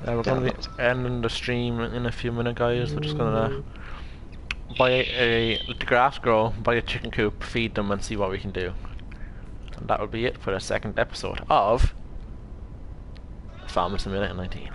Yeah, we're gonna it. be ending the stream in a few minutes, guys. We're just gonna buy a, let the grass grow, buy a chicken coop, feed them, and see what we can do. And that will be it for the second episode of Farmers Simulator 19.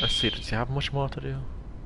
Let's see, does he have much more to do?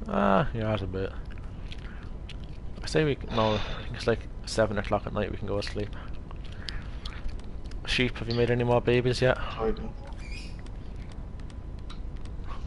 Ah, he has a bit. I say we, no, I think it's like 7 o'clock at night we can go to sleep. Sheep, have you made any more babies yet?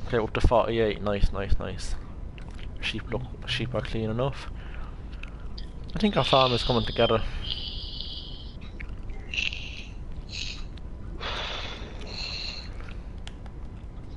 Okay, up to 48, nice, nice, nice. Sheep look, sheep are clean enough. I think our farm is coming together.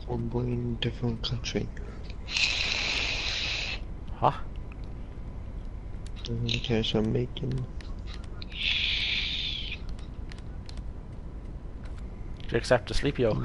One boy in a different country. Huh? Okay, so I'm making. Do you accept the sleepy oak?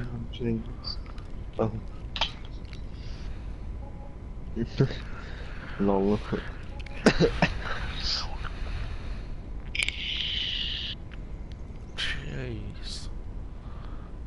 Oh. Lol. Jeez.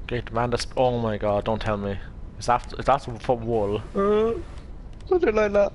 Okay, demand a sp- Oh my god, don't tell me. Is that, is that for wool? uh, don't like that.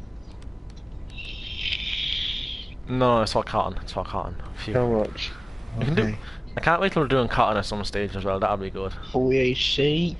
No, it's for cotton. It's for cotton. Phew. How much? We can do- I can't wait till we're doing cotton at some stage as well. That'll be good. 48 sheep.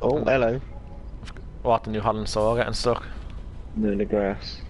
Oh, mm. hello. What, the New Holland store getting stuck? No, the grass.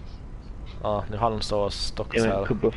Oh, New Holland store is stuck as Yeah, hell. Kubuff.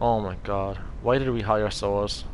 Oh my god. Why did we hire stores?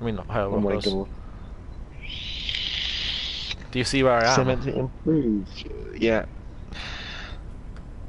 I mean, not hire Oh my god. Do you see where I am? meant to improve. Yeah.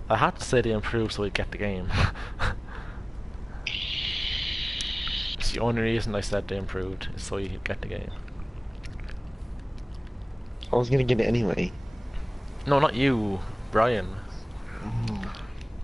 I had to say they improved so we get the game. it's the only reason I said they improved, is so you get the game. I was gonna get it anyway. No, not you, Brian.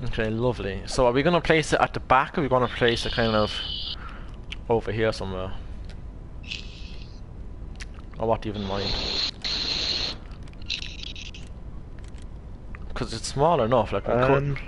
Okay, lovely. So are we gonna place it at the back or are we gonna place it kind of over here somewhere? Or what do you even mind? Because it's small enough, like we Um, could...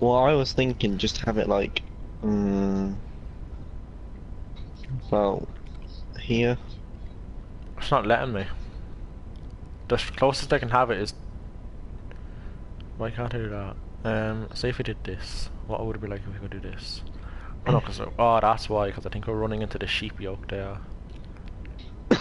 well, I was thinking just have it like, um, well, here. It's not letting me. The closest I can have it is... Why can't I do that? Um, say if we did this, what would it be like if we could do this? Oh no, cause, oh that's why, because I think we're running into the sheep yoke there.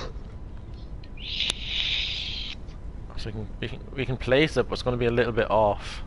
So we can, we can we can place it, but it's going to be a little bit off.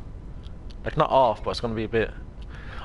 Like not off, but it's going to be a bit.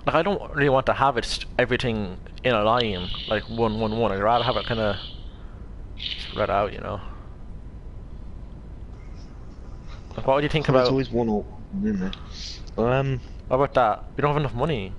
Like I don't really want to have it everything in a line, like one one one. I'd rather have it kind of spread out, you know. Like, what would you think There's about? always one or one in there. Um, What about that? We don't have enough money.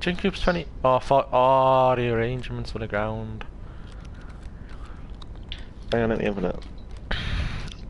Chicken coop's twenty. Oh, for, oh, the arrangements for the ground. hang on, let me have a look.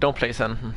Don't place anything.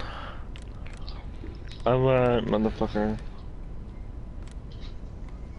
Alright, motherfucker.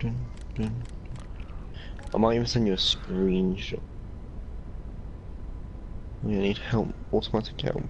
Dun, dun. I might even send you a screenshot. We need help. Automatic help.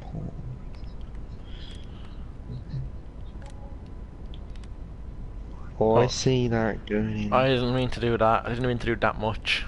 Oh, I Oh. see that going in. I didn't mean to do that. I didn't mean to do that much.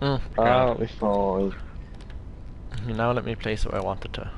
Mm, That'll be fine. You now let me place it where I wanted to.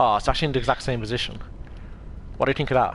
Oh, it's actually in the exact same position. What do you think of that?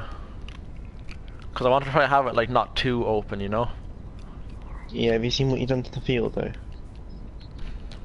Because I want to try to have it like not too open, you know? Yeah, have you seen what you've done to the field though?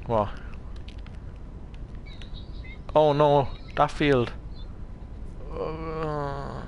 What? Oh no, that field. Uh,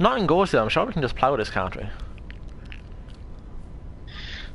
nothing goes there. I'm sure we can just plough this, can't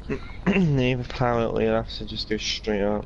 we? Neither plough it, you'll have to just go straight up.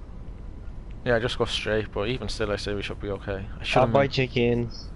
Yeah, just go straight. But even still, I say we should be okay. I should I'll have. buy chickens.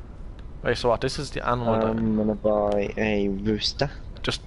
Wait, so what? This is the animal. that- I'm gonna buy a rooster. Just.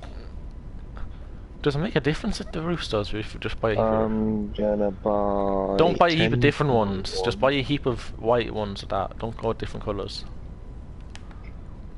Does it make a er difference if the roosters if you just buy a I'm gonna buy. Don't buy a heap of different ones. one. Just buy a heap of white ones of that. Don't go with different colours.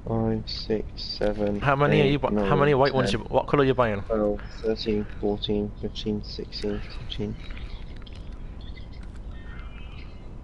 Five, six, seven. How many are you? eight, bu- How nine, many white ones? You, 10, what colour are you buying? 12, 13, 14, 15, 16, 17.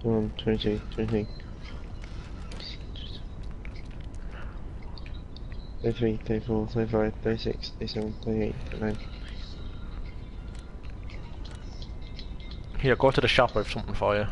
21, 22, 23. 33, 34, 35, 36, 37, 38, 39. Here, go to the shop. I have something for you.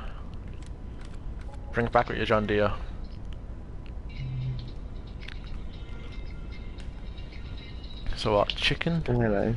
Bring it back with your John Deere. So what? Chicken? Oh, hello.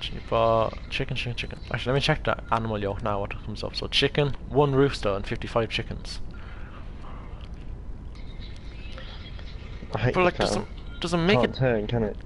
Cheaper. Chicken, chicken, chicken. Actually, let me check that animal yoke now. What comes up? So chicken, one rooster, and fifty-five chickens. Hate But like, cow. doesn't doesn't make Can't it? turn, can it?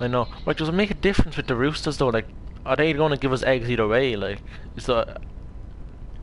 I know. Like, does it make a difference with the roosters though? Like, are they going to give us eggs either way? Like, is there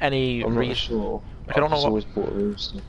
any I'm not reason? sure. Like, I don't know just what- always bought a rooster.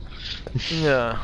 Yeah.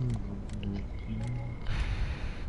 Mm-hmm.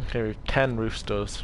Okay, we've ten roosters.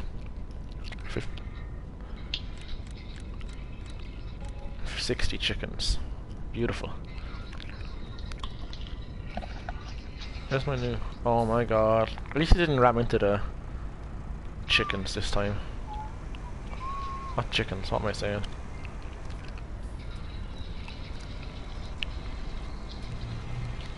Fif- Sixty chickens. Beautiful. There's my new. Oh my god. At least it didn't ram into the chickens this time. Not chickens, what am I saying?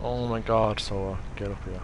Oh my god, so uh, get up here.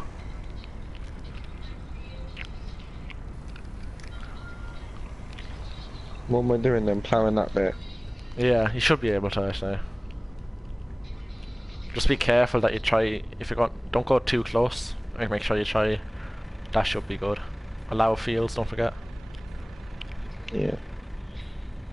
What am I doing then? Ploughing that bit? Yeah, you should be able to actually. Just be careful that you try, if you got, don't go too close. Like, Make sure you try, that should be good. Allow fields, don't forget. Yeah.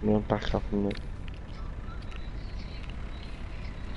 I'm gonna back up a minute.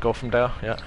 Go from there, yeah.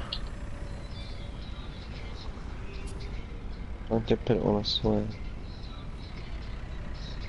I did put it on, I swear.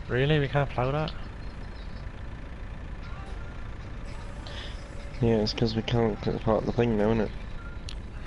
Really? We can't plough that? Yeah, it's because we can't get part of the thing now, innit?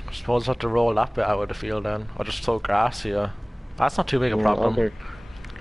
I suppose I have to roll that bit out of the field then. Or just sow grass here. That's not too big a Yeah, problem. I'll go,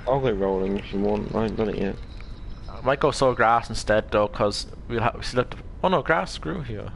I'll go rolling if you want. I ain't done it yet. I might go sow grass instead though, because we'll have, we still have to, oh no, grass grew here.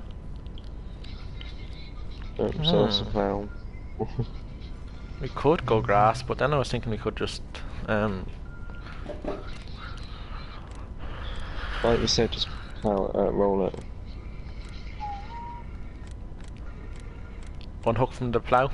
A Hmm. We could go grass, but then I was thinking we could just, um, like you said, just plough it, uh, roll it. Unhook from the plough.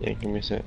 Yeah, give me a sec.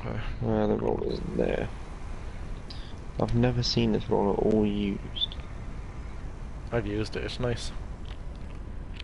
Okay. Uh, the roller isn't there. I've never seen this roller all used. I've used it, it's nice.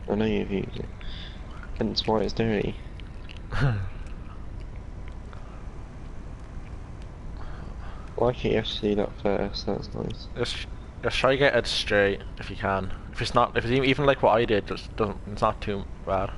I know you've used it. Hence why it's dirty. like can't you have to see that first? That's nice. just, just try to get it straight if you can. If it's not, if it's even, even like what I did, just doesn't, it's not too bad.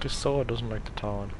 This sword doesn't like the tone.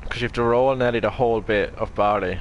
Because you have to roll nearly the whole bit of barley.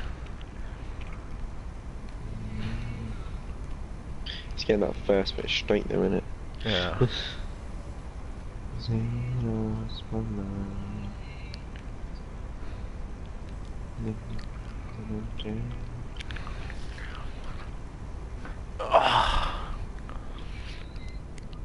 It's getting that first bit straight there, innit? Yeah. Zeros my mind.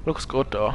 Looks good though.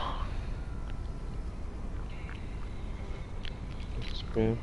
Looks good.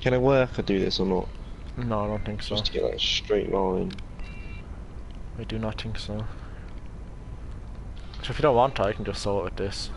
Can it work or do this or not? No, I don't think so. Just to get that straight line. I do not think so. So if you don't want to, I can just it with this.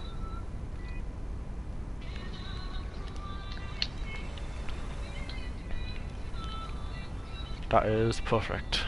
That is perfect.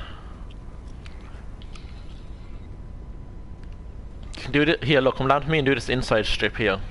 You can do it here, look, come down to me and do this inside strip here.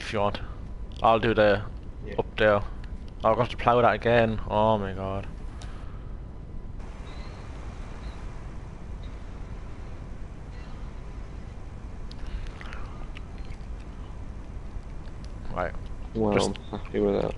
If you want. I'll do the Yeah. up there. I'll have to plough that again. Oh my god. Right. Well, Just- I'm happy with that.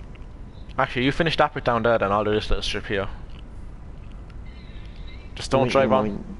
Actually, you finish that bit down there, then I'll do this little strip here. Just don't Make drive on. mind-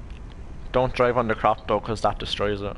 Don't drive on the crop though, because that destroys it.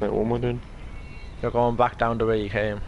Wait, what am I doing? You're going back down the way you came.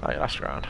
Yeah, that's grand.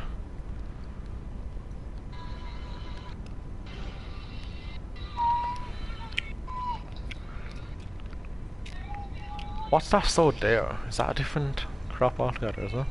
What's that sword there? Is that a different crop altogether, is it?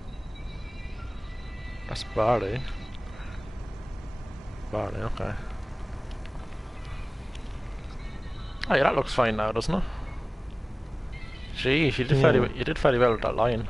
That's barley. Barley, okay. Oh yeah, that looks fine now, doesn't it? Jeez, you did fairly, you did fairly well with that line.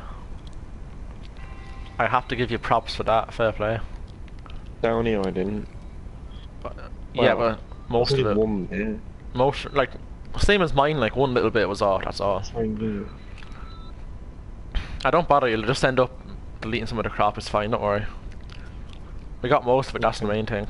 I have to give you props for that, fair play. Down here I didn't. But, yeah, but most of it, one bit. most like same as mine. Like one little bit was off. That's all. I don't bother. You'll just end up deleting some of the crop. It's fine. Don't worry. We got most of it. That's the main thing.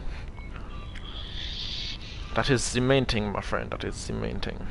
That is the main thing, my friend. That is the main thing.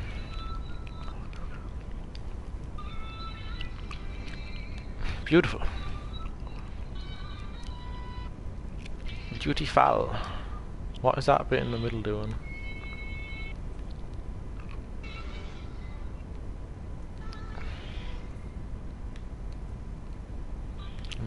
Beautiful. Duty foul. What is that bit in the middle doing?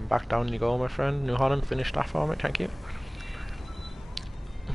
Back down you go, my friend. New Holland, finish that for me, thank you.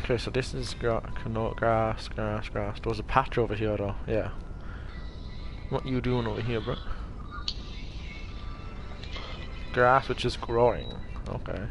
Okay, so this is gra grass, grass, grass. There was a patch over here, though. Yeah. What you doing over here, bro? Grass which is growing. Okay.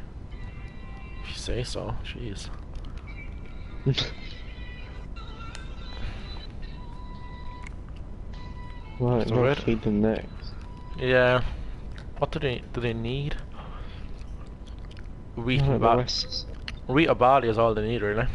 If you say so. Jeez. right, So now red. feed them next. Yeah. What do they do? They need wheat Right, and the barley. rest- Wheat or barley is all they need, really.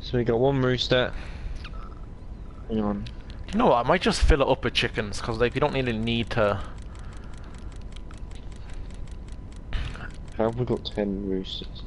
So we got one rooster. Hang on. You know what? I might just fill it up with chickens, because like you don't really need to. How have we got ten roosters?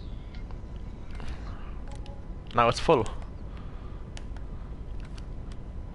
Now it's full.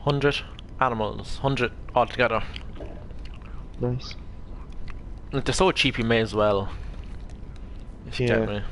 Hundred animals, hundred altogether. Nice. Like, They're so cheap, you may as well. If you get me.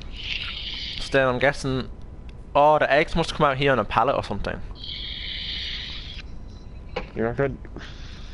So then I'm guessing. Oh, the eggs must come out here on a pallet or something. You reckon?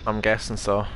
I'm guessing so.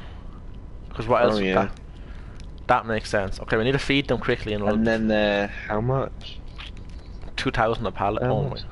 Because what else? Oh, yeah. That, that makes sense. Okay, we need to feed them quickly and And then uh, how much? two thousand a pallet How only. much?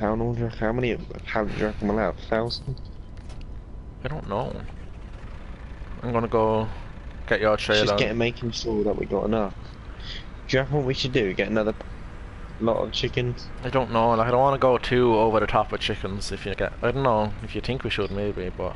How do you reckon? How many pounds do you reckon we'll have? Thousand? I don't know. I'm gonna go get your trailer. Just get making sure that we got enough. Do you reckon what we should do? Get another lot of chickens? I don't know. Like I don't want to go too over the top with chickens. If you get, I don't know. If you think we should, maybe, but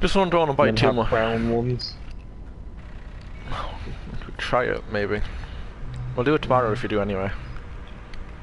just don't want to buy too much. brown ones? Try it, maybe. We'll do it tomorrow if you do anyway.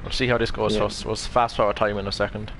We'll see how this goes Yeah. first. We'll fast forward time in a second.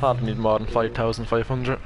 Hardly need more than 5,500.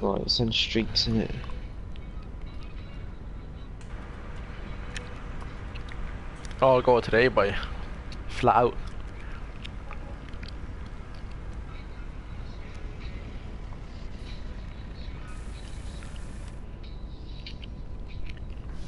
Right, send streaks in it. I'll go today by flat out.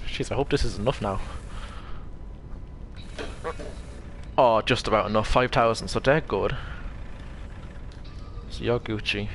Jeez, I hope this is enough now. Oh, just about enough. 5,000, so they're good. You're Gucci.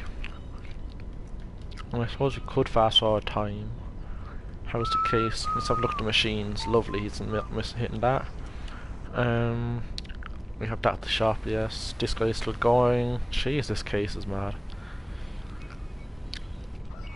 Well, I suppose we could fast forward time. How's the case? Let's have a look at the machines. Lovely, he's mi- miss hitting that. Um, we have that at the shop, yes. This guy's still going. Jeez, this case is mad.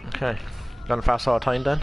Okay, gonna fast forward time then.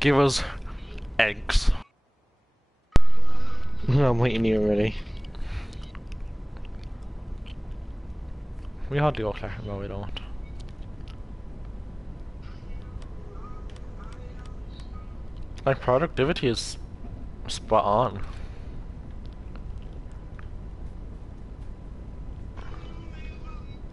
Give us eggs. I'm waiting here already. We hardly go Clare. No, we don't. Like productivity is spot on.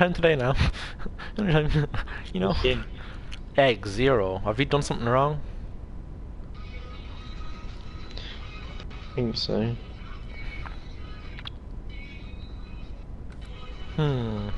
Anytime today now. You know. Yeah. Egg zero. Have we done something wrong? I think so. Hmm.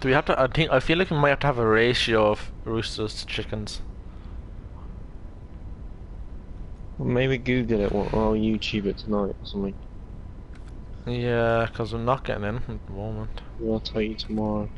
Do we have to? I think I feel like we might have to have a ratio of roosters to chickens. Well, maybe Google it or or YouTube it tonight or something. Yeah, because I'm not getting in at the moment. I'll tell you tomorrow.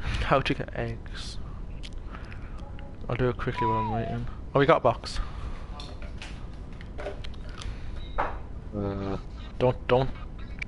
How to get eggs? I'll do it quickly while I'm waiting. Oh, we got a box. Uh, Don't, don't.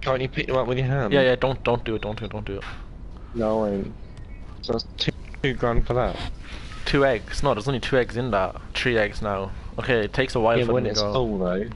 can't you pick them up with your hand? Yeah, yeah. Don't, don't do it. Don't do it. Don't do it. No, I won't. So that's two, two grand for that. Two eggs. No, there's only two eggs in that. Three eggs now. Okay, it takes a while yeah, for when them to it's go. full though.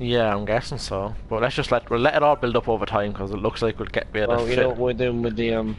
Yeah, I'm guessing so. But let's just let we'll let it all build up over time because it looks like we'll get better. Well, you know what we're doing with the um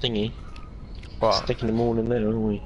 thingy? what? Sticking them all in there, aren't we?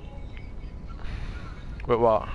With what?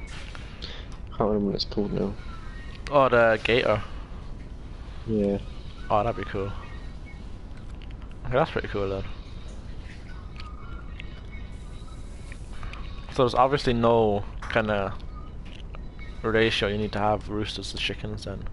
I Can't remember what it's called now. Oh, the gator. Yeah. Oh, that'd be cool. Okay, that's pretty cool then. So there's obviously no kind of ratio you need to have roosters to chickens then.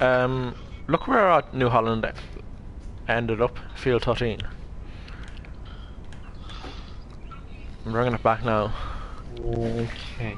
Um, look where our New Holland ended up, field 13. I'm bringing it back now. Okay.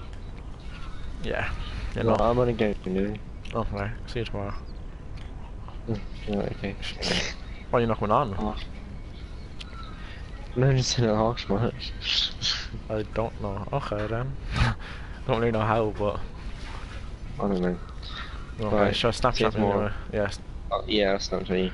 Yeah, you Well, know. I'm gonna go now. Oh, right. See you tomorrow. Mm, okay. Why are you not coming on? Oh. No, just in a harsh match. I don't know. Okay then. don't really know how, but I don't know. okay. Right, Sure, see you Snapchat me tomorrow. anyway. Yes. Uh, yeah, that's not me.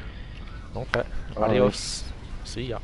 Okay. Bye. Adios. See ya.